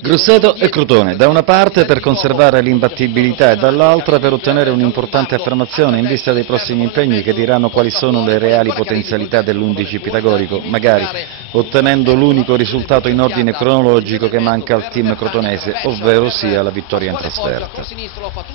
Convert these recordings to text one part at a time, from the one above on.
Grosseto e Crotone, da una parte per conservare l'imbattibilità e dall'altra per ottenere un'importante affermazione in vista dei prossimi impegni che diranno quali sono le reali potenzialità dell'11 pitagorico, magari ottenendo l'unico risultato in ordine cronologico che manca al team crotonese, ovvero sia la vittoria in trasferta.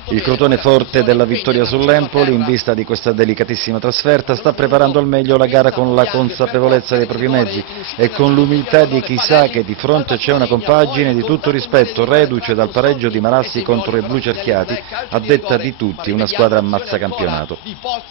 Il Crotone forte della vittoria sull'Empoli, in vista di questa delicatissima trasferta, sta preparando al meglio la gara con la consapevolezza dei propri mezzi e con l'umiltà di chi sa che di fronte c'è una compagine di tutto rispetto, reduce dal pareggio di Marassi contro i blu cerchiati, a detta di tutti una squadra ammazza campionato.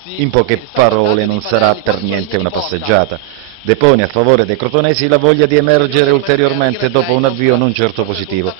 In poche parole non sarà per niente una passeggiata. Depone a favore dei crotonesi la voglia di emergere ulteriormente dopo un avvio non certo positivo.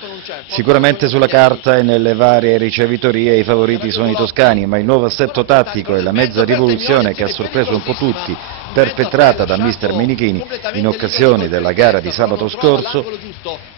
Sicuramente sulla carta e nelle varie ricevitorie i favoriti sono i toscani, ma il nuovo assetto tattico e la mezza rivoluzione che ha sorpreso un po' tutti perpetrata da mister Minichini in occasione della gara di sabato scorso,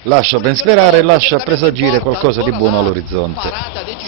lascia ben sperare e lascia presagire qualcosa di buono all'orizzonte.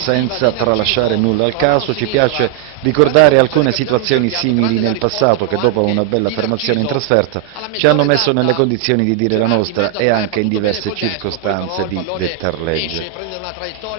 Senza tralasciare nulla al caso, ci piace ricordare alcune situazioni simili nel passato che dopo una bella affermazione in trasferta ci hanno messo nelle condizioni di dire la nostra e anche in diverse circostanze di dettar legge.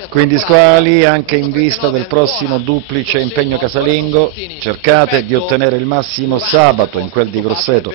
Quindi squali, anche in vista del prossimo duplice impegno casalingo, cercate di ottenere il massimo sabato in quel di Grosseto,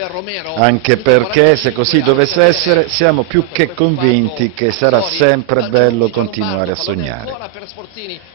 anche perché se così dovesse essere siamo più che convinti che sarà sempre bello continuare a sognare.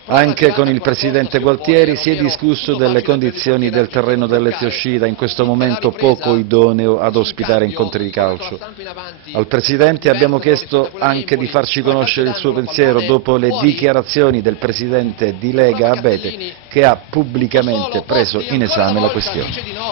Anche con il Presidente Gualtieri si è discusso delle condizioni del terreno dell'Ezio Scida, in questo momento poco idoneo ad ospitare incontri di calcio. Al Presidente abbiamo chiesto anche di farci conoscere il suo pensiero dopo le dichiarazioni del Presidente di Lega Abete che ha pubblicamente preso in esame la questione.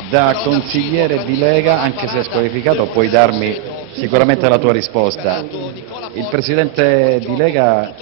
Da consigliere di Lega, anche se squalificato, puoi darmi sicuramente la tua risposta. Il Presidente di Lega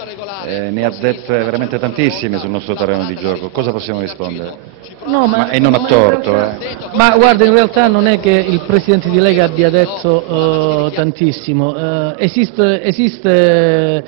eh, ne ha dette veramente tantissime sul nostro terreno di gioco, cosa possiamo rispondere? No, ma, ma, e non ha torto. Eh. Ma guarda, in realtà non è che il Presidente di Lega abbia detto uh, tantissimo, uh, esiste, esiste,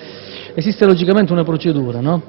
esiste, logicamente una procedura, no?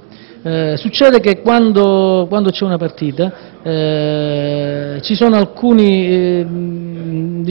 Eh, succede che quando, quando c'è una partita eh, ci sono alcuni, eh,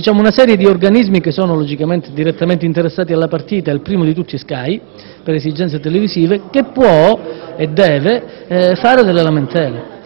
una serie di organismi che sono logicamente direttamente interessati alla partita, il primo di tutti Sky, per esigenze televisive, che può e deve eh, fare delle lamentele.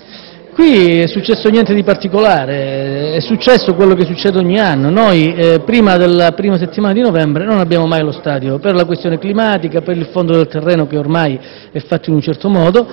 Qui è successo niente di particolare, è successo quello che succede ogni anno. Noi eh, prima della prima settimana di novembre non abbiamo mai lo stadio per la questione climatica, per il fondo del terreno che ormai è fatto in un certo modo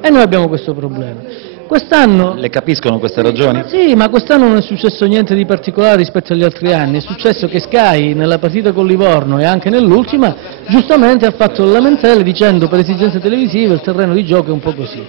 e noi abbiamo questo problema. Quest'anno... Le capiscono queste ragioni? Sì, ma quest'anno non è successo niente di particolare rispetto agli altri anni, è successo che Sky nella partita con Livorno e anche nell'ultima giustamente ha fatto lamentele dicendo per esigenze televisive il terreno di gioco è un po' così.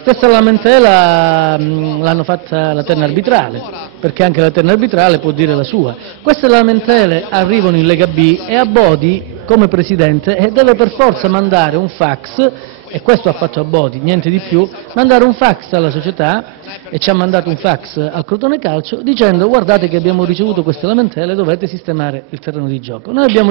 Stessa lamentela mm, l'hanno fatta la terna arbitrale, perché anche la terna arbitrale può dire la sua. Queste lamentele arrivano in Lega B e a Bodi, come Presidente, deve per forza mandare un fax, e questo ha fatto a Bodi, niente di più, mandare un fax alla società, e ci ha mandato un fax al Crotone Calcio, dicendo guardate che abbiamo ricevuto queste lamentele, dovete sistemare il terreno di gioco. Noi abbiamo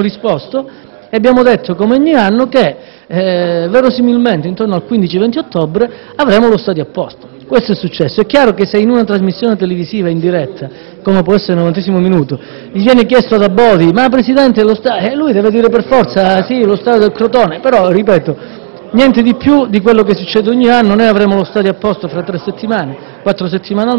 risposto e abbiamo detto come ogni anno che eh, verosimilmente intorno al 15-20 ottobre avremo lo stadio a posto. Questo è successo. È chiaro che se in una trasmissione televisiva in diretta, come può essere il 90 minuto, gli viene chiesto da Bodi, ma Presidente lo stadio, eh, lui deve dire per forza sì, lo stadio del Crotone, però ripeto, niente di più di quello che succede ogni anno, noi avremo lo stadio a posto fra tre settimane, quattro settimane al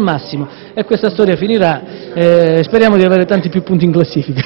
massimo e questa storia finirà, eh, speriamo di avere tanti più punti in classifica